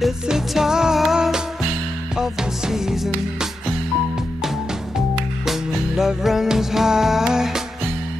It's the time of the season when love runs high.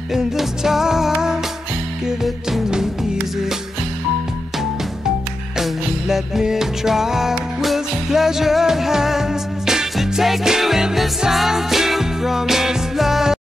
In this time, give it to me easy and let me try with pleasured hands to take you in this time